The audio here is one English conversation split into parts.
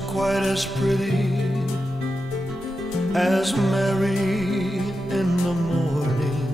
quite as pretty as Mary in the morning.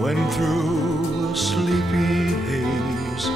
When through a sleepy haze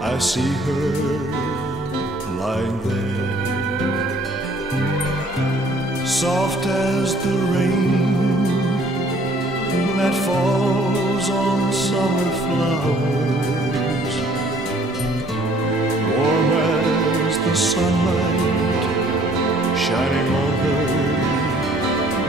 I see her lying there. Soft as the rain that falls on summer flowers the sunlight shining on her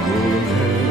golden hair.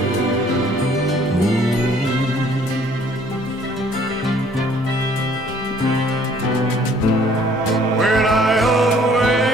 When I awake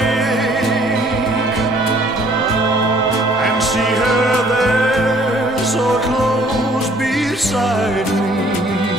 and see her there so close beside me.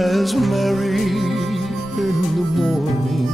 As Mary in the morning,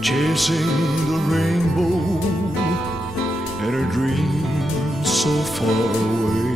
chasing the rainbow in her dreams so far away.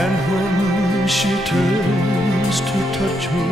And when she turns to touch me,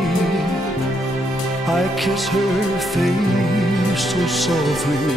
I kiss her face so softly.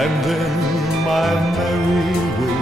And then my Mary wakes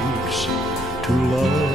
to love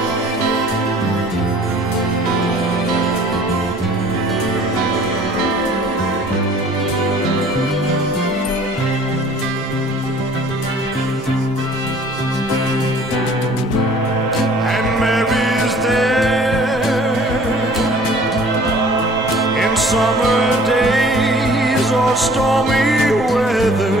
stormy weather.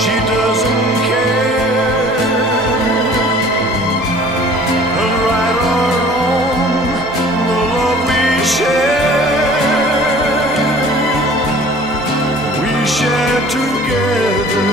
She doesn't care, 'cause right or wrong, the love we share we share together.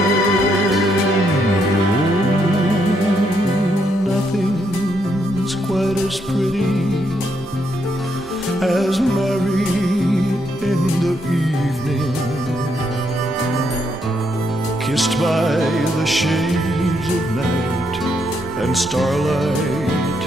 Nothing's quite as pretty as Mary in the evening, kissed by the shades of night and starlight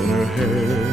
in her hair.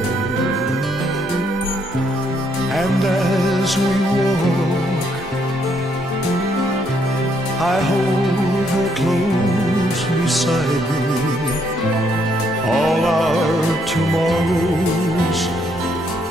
And as we walk, I hold her close beside me. All our tomorrows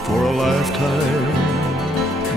for a lifetime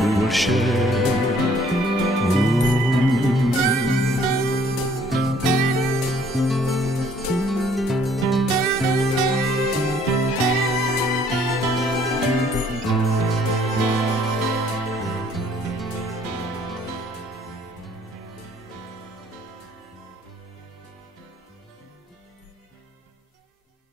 we will share.